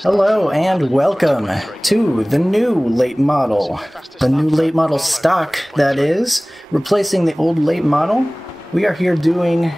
Hello and welcome to the new late model. The new late model stock, that is, replacing the old late model. We are here doing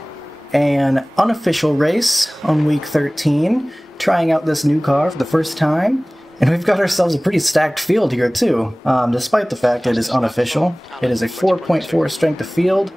an unofficial race on week 13, trying out this new car for the first time. And we've got ourselves a pretty stacked field here too, um, despite the fact it is unofficial. It is a 4.4 strength of field,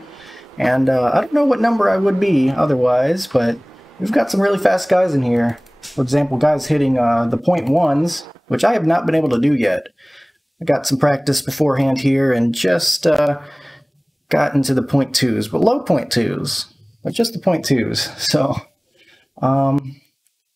and uh, I don't know what number I would be otherwise, but we've got some really fast guys in here. For example, guys hitting uh, the point ones, which I have not been able to do yet. I got some practice beforehand here and just uh, got into the point twos, but low point twos, but just the point twos. So, um,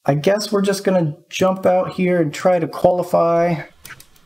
I guess we're just gonna jump out here and try to qualify,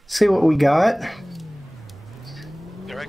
see what we got.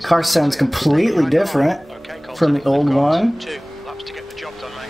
Car sounds completely different from the old one.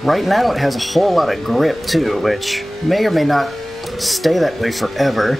Right now it has a whole lot of grip too, which may or may not stay that way forever.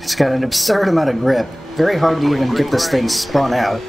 It's got an absurd amount of grip. Very hard to even get this thing spun out.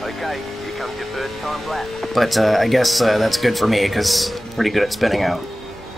Okay, you can your first time lap. But uh, I guess uh, that's good for me, because I'm pretty good at spinning out.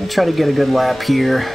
I'll try to get a good lap here.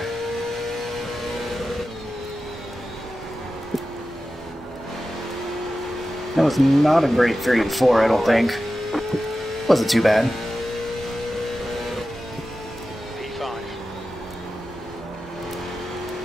That was not a great 3 and 4, I don't think. Wasn't too bad.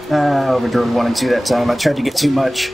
Uh, overdrove 1 and 2 that time. I tried to get too much.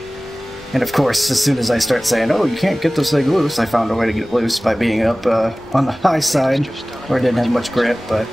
And of course, as soon as I start saying, oh, you can't get this thing loose, I found a way to get it loose by being up uh, on the high side, where it didn't have much grip, but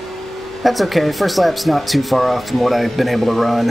that's okay. First lap's not too far off from what I've been able to run.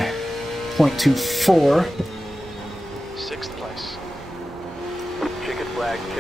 0.24.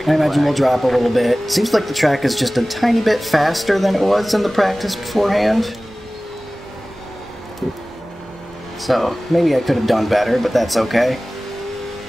I imagine we'll drop a little bit. Seems like the track is just a tiny bit faster than it was in the practice beforehand. So, maybe I could have done better, but that's okay.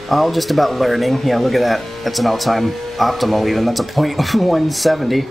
All just about learning. Yeah, look at that. That's an all-time optimal even. That's a .170.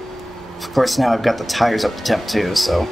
Of course, now I've got the tires up to temp too, so...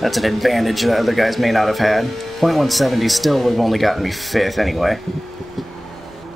That's an advantage that other guys may not have had. .170 still would have only gotten me 5th anyway.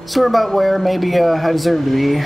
So we're about where maybe uh, I deserve to be.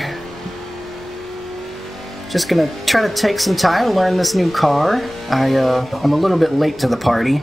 Just gonna try to take some time to learn this new car. I, uh, I'm a little bit late to the party,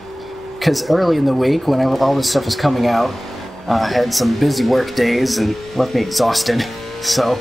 because early in the week, when I, all this stuff was coming out, uh, I had some busy work days and left me exhausted. So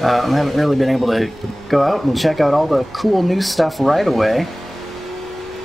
uh, I haven't really been able to go out and check out all the cool new stuff right away.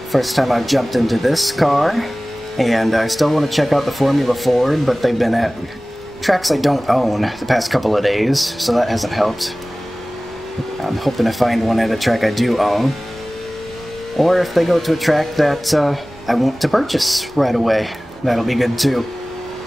First time I've jumped into this car, and I still want to check out the Formula Ford, but they've been at tracks I don't own the past couple of days, so that hasn't helped. I'm hoping to find one at a track I do own. Or if they go to a track that uh, I want to purchase right away, that'll be good too.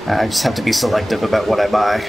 I just have to be selective about what I buy.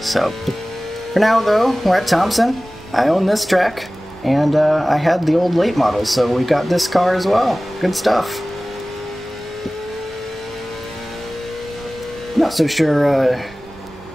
So, for now though, we're at Thompson. I own this track, and uh, I had the old late model, so we got this car as well. Good stuff. Not so sure uh,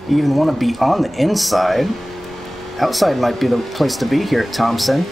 you even want to be on the inside. Outside might be the place to be here at Thompson.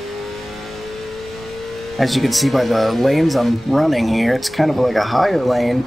As you can see by the lanes I'm running here, it's kind of like a higher lane.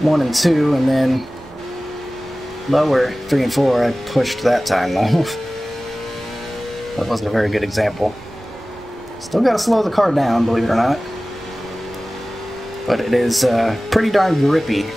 One and two, and then lower three and four. I pushed that time though. that wasn't a very good example. Still gotta slow the car down, believe it or not. But it is uh, pretty darn grippy.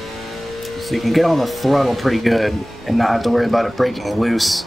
So you can get on the throttle pretty good and not have to worry about it breaking loose.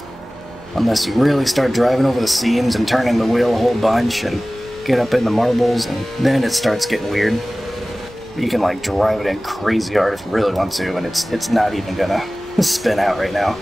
Unless you really start driving over the seams and turning the wheel a whole bunch and get up in the marbles and then it starts getting weird. You can like drive it in crazy hard if you really want to and it's it's not even gonna spin out right now.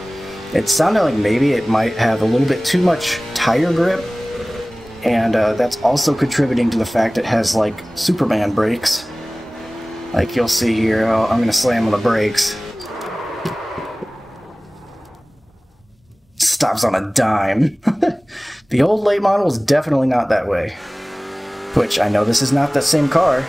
It sounded like maybe it might have a little bit too much tire grip and uh, that's also contributing to the fact it has like Superman brakes. Like you'll see here, I'm gonna slam on the brakes. Stops on a dime. the old late model is definitely not that way. Which I know this is not that same car,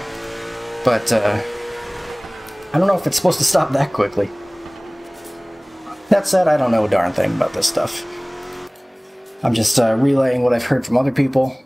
but uh, I don't know if it's supposed to stop that quickly. That said, I don't know a darn thing about this stuff. I'm just uh, relaying what I've heard from other people.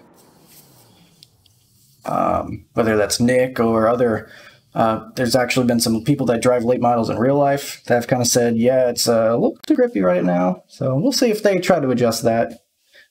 Um, whether that's Nick or other Uh, there's actually been some people that drive late models in real life that have kind of said, yeah, it's uh, a little too grippy right now. So we'll see if they try to adjust that.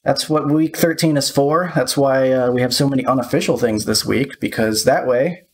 That's what week 13 is for. That's why uh, we have so many unofficial things this week, because that way,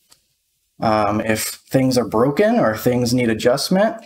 um, if things are broken or things need adjustment,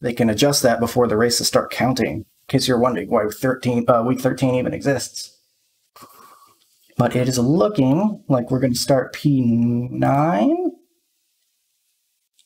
they can adjust that before the races start counting. In case you're wondering why 13, uh, week 13 even exists. But it is looking like we're going to start P9.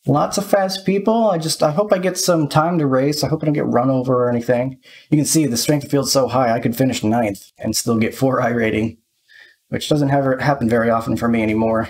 Lots of fast people. I just, I hope I get some time to race. I hope I don't get run over or anything. You can see the strength of field so high, I could finish ninth and still get 4 I rating, which doesn't have, happen very often for me anymore.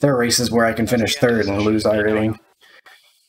There are races where I can finish third and lose I rating.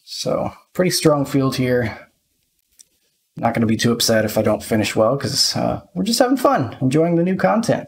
So, pretty strong field here. Not going to be too upset if I don't finish well, because uh, we're just having fun, enjoying the new content.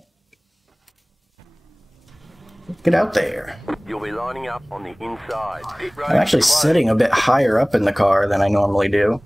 Get out there. You'll be lining up on the inside. I'm actually sitting a bit higher up in the car than I normally do.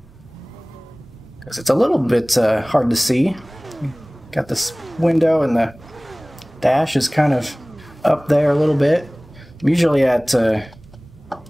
Because it's a little bit uh, hard to see. Got this window and the dash is kind of up there a little bit. I'm usually at uh,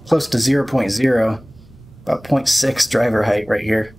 close to 0, 0.0, about 0.6 driver height right here.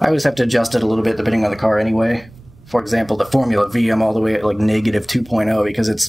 I always have to adjust it a little bit depending on the car anyway. For example, the Formula V, I'm all the way at like negative 2.0 because it's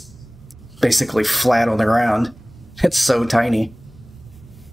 basically flat on the ground. It's so tiny.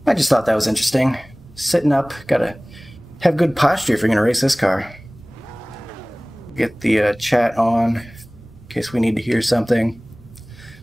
I just thought that was interesting. Sitting up, gotta have good posture if you're gonna race this car. Get the uh, chat on in case we need to hear something.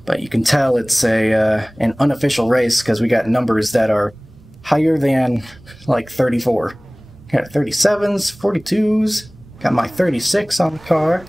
But you can tell it's a uh, an unofficial race because we got numbers that are higher than like 34. Got 37s, 42s, got my 36 on the car.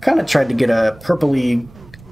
Kind of tried to get a purpley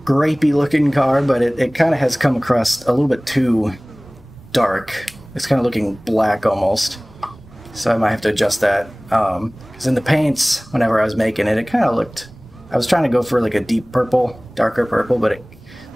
grapey looking car, but it, it kind of has come across a little bit too dark. It's kind of looking black almost. So I might have to adjust that. Because um, in the paints, whenever I was making it, it kind of looked... I was trying to go for like a deep purple, darker purple, but it,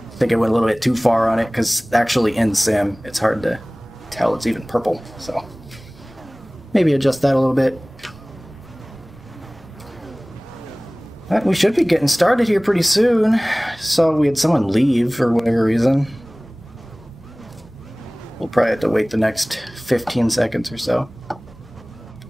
I think it went a little bit too far on it because actually in sim, it's hard to tell it's even purple. So maybe adjust that a little bit. But we should be getting started here pretty soon. So we had someone leave for whatever reason. We'll probably have to wait the next 15 seconds or so.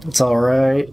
That's alright.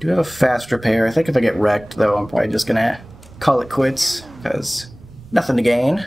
Do have a fast repair. I think if I get wrecked, though, I'm probably just gonna call it quits, because nothing to gain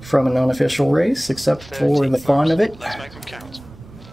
from an unofficial race, except for the fun of it. Let's make them count.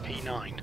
P9.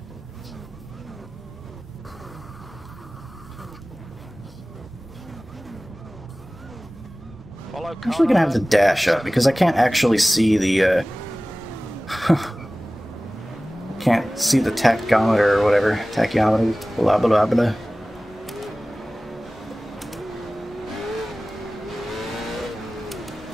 Follow I'm actually gonna have the dash up because I can't actually see the uh can't see the tachometer or whatever. Tachyometer, blah blah blah blah.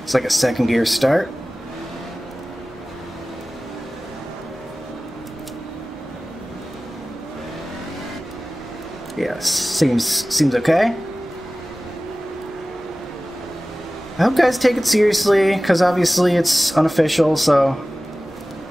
It's like a second gear start. Yeah, seems seems okay. I hope guys take it seriously, because obviously it's unofficial, so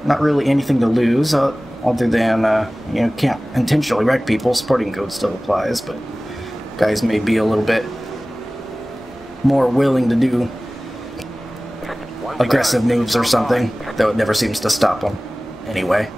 not really anything to lose, uh, other than, uh, you know, can't intentionally wreck people. Sporting code still applies, but guys may be a little bit more willing to do aggressive moves or something, though it never seems to stop them anyway.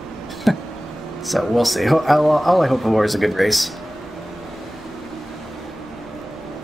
so we'll see. All, I hope for is a good race.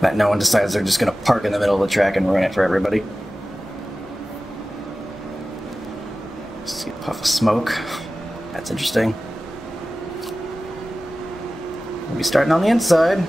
That no one decides they're just going to park in the middle of the track and ruin it for everybody. See a puff of smoke. That's interesting. We'll be starting on the inside.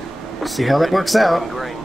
See how that works out. Green.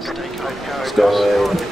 Stay calm. Let's go. Let's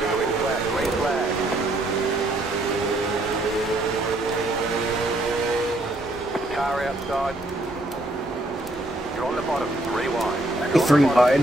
go in flag, green flag. Car outside. You're on the bottom, three wide. You're on the Three wide.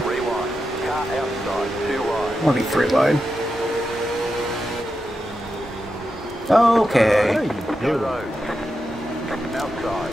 I'll be three wide. Okay.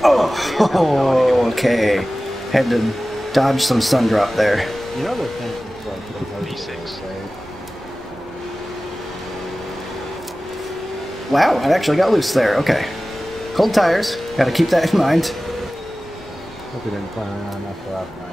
Oh, okay. Had to dodge some sun drop there. You know the thing is like the P6. Wow, it actually got loose there. Okay. Cold tires. Gotta keep that in mind. Hope we didn't plan around for last night.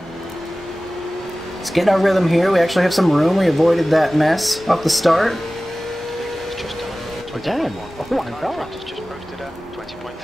Let's get our rhythm here. We actually have some room. We avoided that mess off the start. It's just done. Again? 20.1. Oh my Time God. front is just posted at 20.3.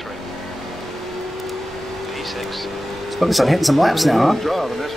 P6. Let's focus on hitting some laps now, huh? Driving this.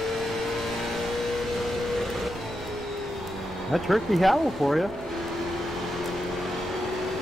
That turkey for you.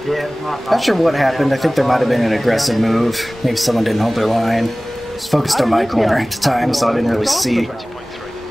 Yeah, it's my fault. Not sure what happened. I think there might have been an aggressive move. Maybe someone didn't hold their line. I was focused on my corner at the time, so I didn't really see 20.3.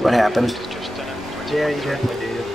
what happened. It's just done at Yeah, you definitely did.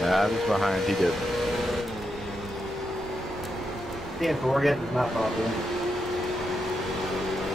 Nah, I was behind. He did. Ten four, I guess it's my fault then.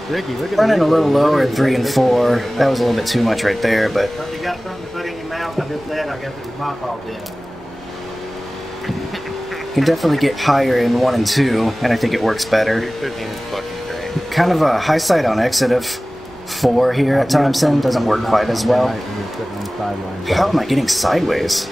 Ricky, look at Running a little lower at 3 and 4. That was a little bit too much right there, but So if you got something to put in your mouth, I just said, I guess it was my fault then. you can definitely get higher in 1 and 2, and I think it works better. 315 is fucking great. Kind of a high side on exit of 4 here at Thompson doesn't work quite as well. Night when you're sitting on the sidelines. How am I getting sideways?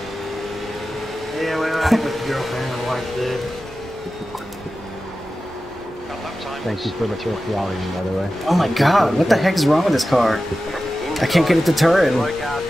Yeah, well, I think what girlfriend and wife said. At lap time Thank you for the full volume, by the way. Oh my god, what the heck is wrong with this car? I can't get it to turn.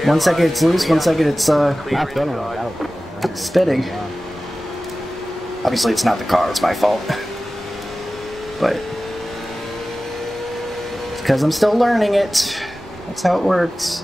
One second it's loose, one second it's uh, Not done on that. before. spitting. Obviously it's not the car, it's my fault. But it's because I'm still learning it. That's how it works.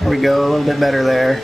There we go, a little bit better there.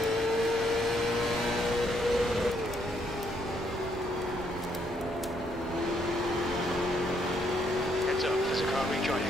heads up. There's a car rejoining.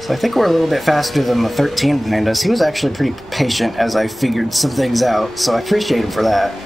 So I think we're a little bit faster than the 13 behind us. He was actually pretty patient as I figured some things out, so I appreciate him for that.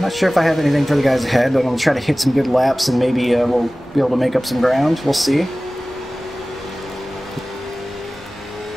Not sure if I have anything for the guys ahead, but I'm to try to hit some good laps and maybe uh, we'll be able to make up some ground. We'll see.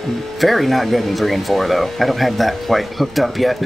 I'm very not good in 3 and 4, though. I don't have that quite hooked up yet.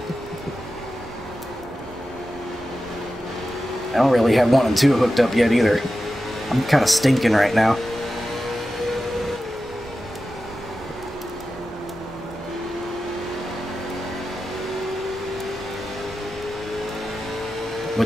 I don't really have 1 and 2 hooked up yet either. I'm kind of stinking right now.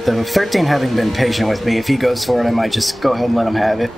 With the 13 having been patient with me, if he goes for it, I might just go ahead and let him have it.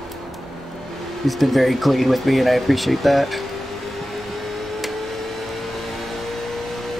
He's been very clean with me, and I appreciate that.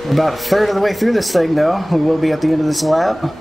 We're about a third of the way through this thing, though. We will be at the end of this lap.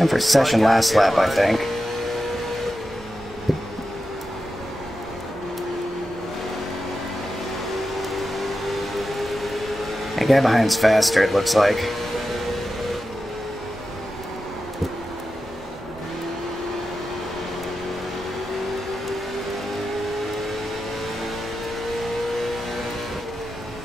And for session last lap, I think. Guy behind's faster, it looks like.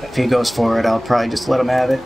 If he goes for it, I'll probably just let him have it.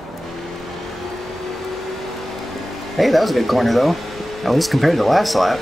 Hey, that was a good corner, though. At least compared to the last lap.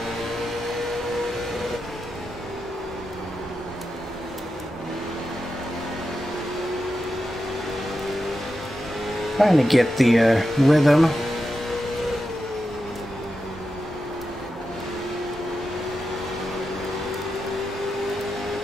Trying to get the uh, rhythm.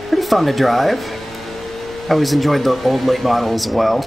Pretty fun to drive. I always enjoyed the old late model as well.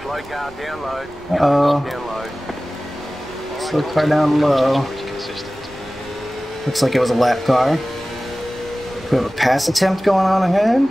Slow car down low. Low. Alright, Slow car down low. Looks like it was a lap car. We have a pass attempt going on ahead.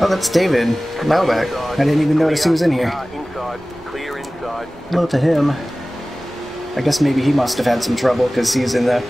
Oh, that's David Lauback. I didn't even notice he was in here. Car inside. Clear inside. Hello to him. I guess maybe he must have had some trouble because he's in the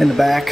in the back.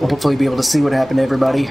We'll hopefully be able to see what happened to everybody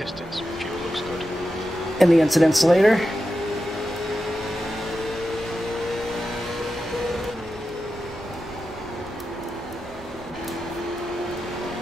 in the incidents later.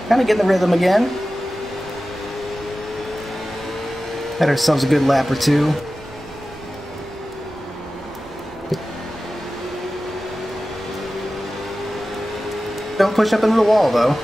Kind of getting the rhythm again. Had ourselves a good lap or two. Don't push up into the wall though.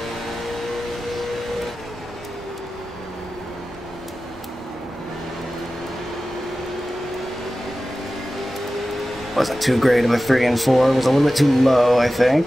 Wasn't too great of a 3 and 4, was a little bit too low, I think.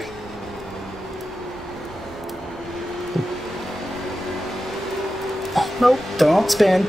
Nope, don't spin.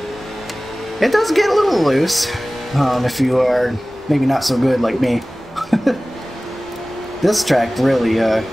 It does get a little loose um, if you are maybe not so good like me. this track really, uh,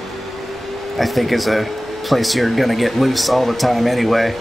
I think, is a place you're gonna get loose all the time anyway.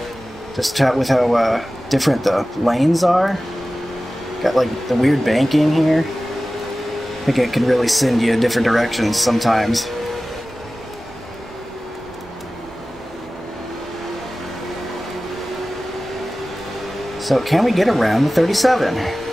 Just chat with how uh, different the lanes are. Got like the weird banking here. I think it can really send you different directions sometimes. So can we get around the 37?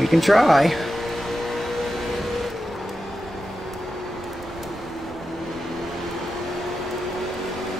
We can try.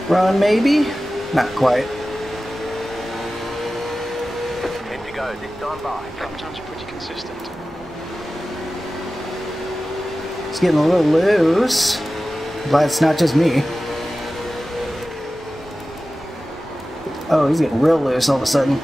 Run maybe? Not quite. Ten to go, this time by. Lap times are pretty consistent. It's getting a little loose. Glad it's not just me. Oh, he's getting real loose all of a sudden.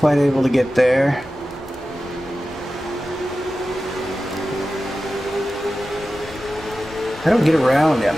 Quite able to get there. I don't get around him.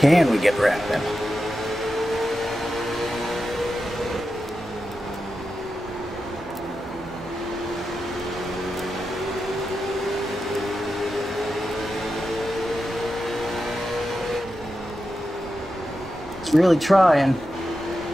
Can we get around him? Really trying.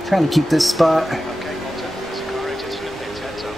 Trying to keep this spot. Okay, Walter, there's a car out into the pits, heads up.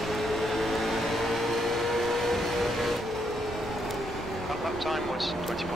That lap time was 20.5.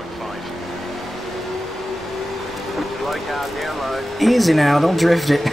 Slow car down low. Easy now, don't drift it.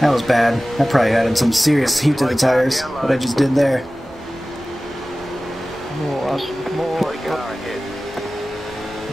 That was bad. I probably added some serious heat to the tires, what I just did there.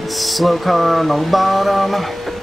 Slow car on the bottom.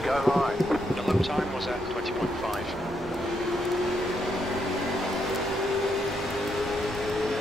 Go high. Time was at 20.5.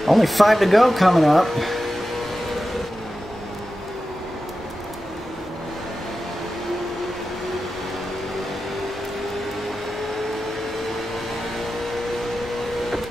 Only five to go coming up.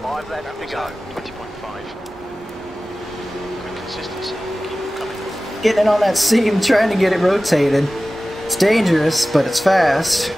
Five That to go. 20.5. Good consistency. Keep coming. Getting it on that seam, trying to get it rotated. It's dangerous, but it's fast.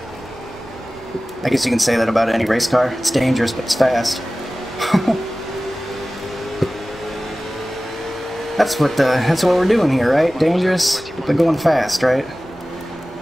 I guess you can say that about any race car. It's dangerous, but it's fast. that's what the, that's what we're doing here, right? Dangerous, but going fast, right?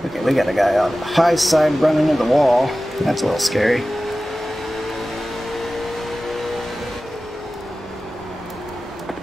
Okay, we got a guy on the high side running into the wall. That's a little scary.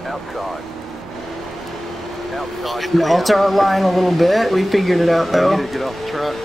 Outside. Outside. Alter our line a little bit. We figured it out though. need to get off the truck.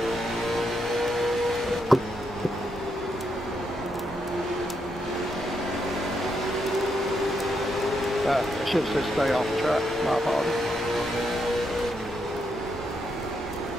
Uh, I should have stay off the track. My apologies.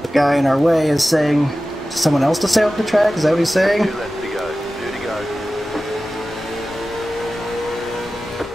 The guy in our way is saying to someone else to stay off the track. Is that what he's saying? Two laps to go. Two to go.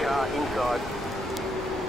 Car inside.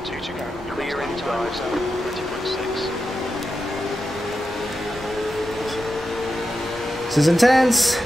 Two to go. Clear inside. time was at 20.6. This is intense.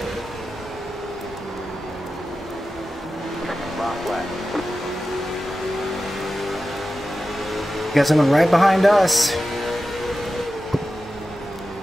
Got someone right behind us.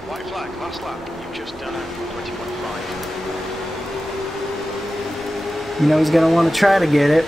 White flag, last lap. You've just done at 20.5. You know he's gonna want to try to get it.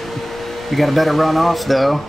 You got a better run off though.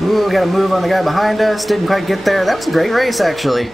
Ooh, we got a move on the guy behind us. Didn't quite get there. That was a great race actually.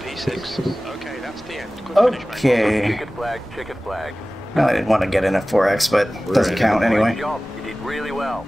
P6. Okay, that's the end. Good finish, mate. Okay. Checkered flag. Checkered flag. Well, I didn't want to get in at 4X, but it doesn't count Great anyway. job. You did really well.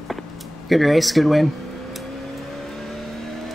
Good race, good win.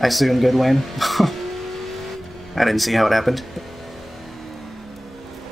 I assume good win. I didn't see how it happened.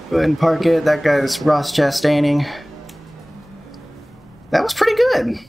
Go ahead and park it. That guy's Ross Chastaining. That was pretty good.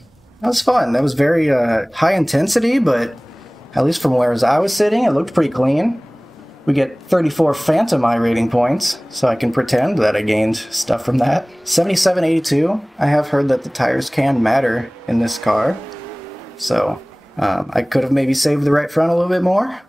That was fun. That was very uh, high intensity, but at least from where I was sitting, it looked pretty clean. We get 34 Phantom I rating points, so I can pretend that I gained stuff from that. 7782. I have heard that the tires can matter in this car, so um, I could have maybe saved the right front a little bit more,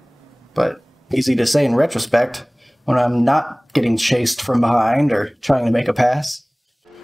but easy to say in retrospect when I'm not getting chased from behind or trying to make a pass.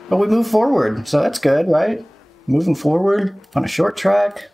But we move forward, so that's good, right? Moving forward on a short track,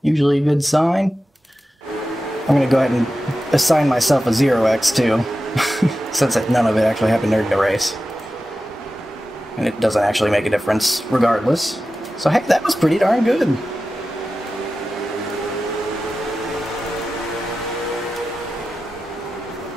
usually a good sign. I'm gonna go ahead and assign myself a 0x too, since none of it actually happened during the race. And it doesn't actually make a difference regardless. So heck, that was pretty darn good.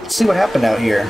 Let's see what happened out here.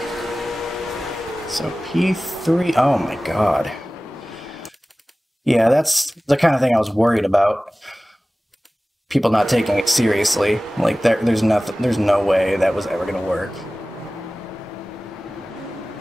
So P3, oh my god. Yeah, that's the kind of thing I was worried about. People not taking it seriously. Like there, there's nothing, there's no way that was ever gonna work.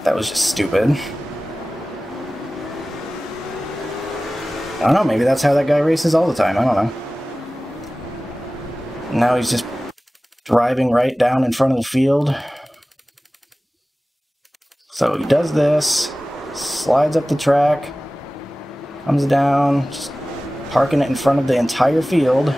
That was just stupid. I don't know, maybe that's how that guy races all the time, I don't know. Now he's just driving right down in front of the field. So he does this, slides up the track, comes down, just parking it in front of the entire field.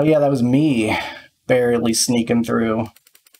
Oh yeah, that was me barely sneaking through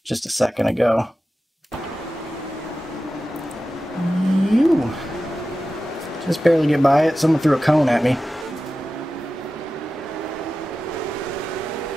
just a second ago. You just barely get by it. Someone threw a cone at me.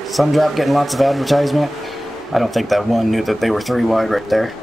Sundrop getting lots of advertisement. I don't think that one knew that they were three wide right there.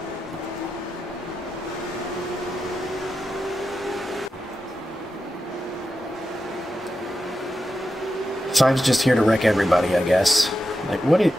Was just here to wreck everybody, I guess. Like, what did...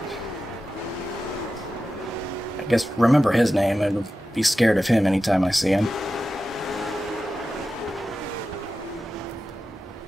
I guess remember his name and be scared of him anytime I see him.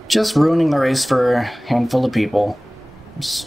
Just ruining the race for a handful of people.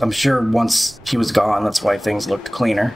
I'm sure once he was gone, that's why things looked cleaner.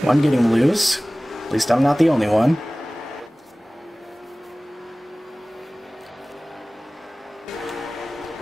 One getting loose. At least I'm not the only one.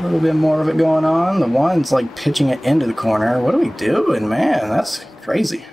A little bit more of it going on. The one's like pitching it into the corner. What are we doing, man? That's crazy.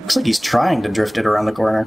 Looks like he's trying to drift it around the corner.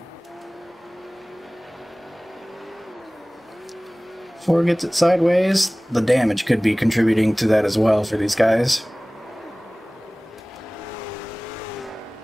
Four gets it sideways. The damage could be contributing to that as well for these guys.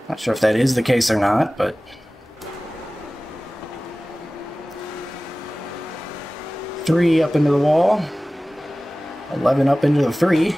Not sure if that is the case or not, but Three up into the wall. 11 up into the three.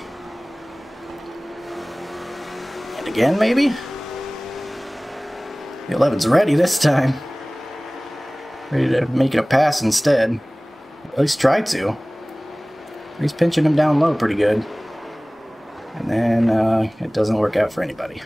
And again, maybe? The 11's ready this time. Ready to make it a pass instead. At least try to. He's pinching him down low pretty good. And then uh, it doesn't work out for anybody.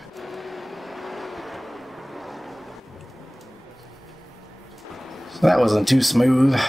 So that wasn't too smooth.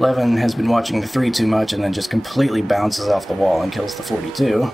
Levin has been watching the 3 too much and then just completely bounces off the wall and kills the 42.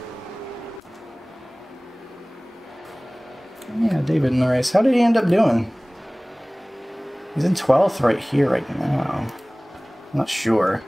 Yeah, David in the race. How did he end up doing? He's in 12th right here right now. I'm not sure.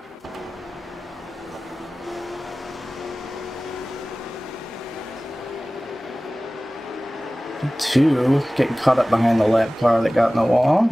Two, getting caught up behind the lap car that got in the wall.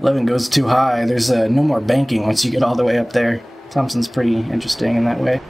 11 goes too high. There's uh, no more banking once you get all the way up there. Thompson's pretty interesting in that way.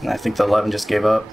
And I think the 11 just gave up.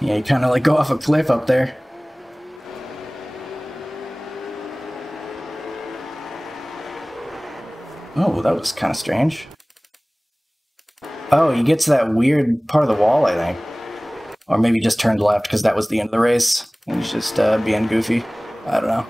Yeah, you kind of like go off a cliff up there. Oh, that was kind of strange. Oh, he gets that weird part of the wall, I think. Or maybe just turned left because that was the end of the race. He's just uh, being goofy. I don't know.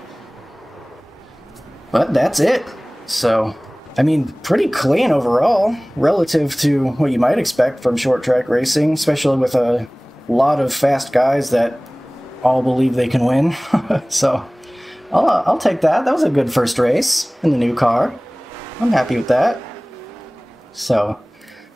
But that's it. So, I mean, pretty clean overall, relative to what you might expect from short track racing, especially with a lot of fast guys that all believe they can win. so, I'll, uh, I'll take that. That was a good first race in the new car. I'm happy with that. So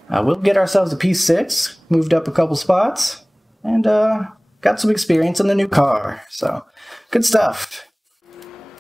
uh, we'll get ourselves a P6, moved up a couple spots, and uh, got some experience in the new car. So good stuff.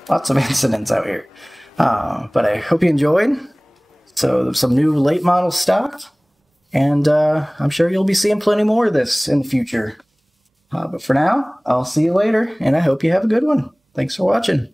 Lots of incidents out here. Uh, but I hope you enjoyed. So some new late model stock, and uh, I'm sure you'll be seeing plenty more of this in the future. Uh, but for now, I'll see you later, and I hope you have a good one. Thanks for watching.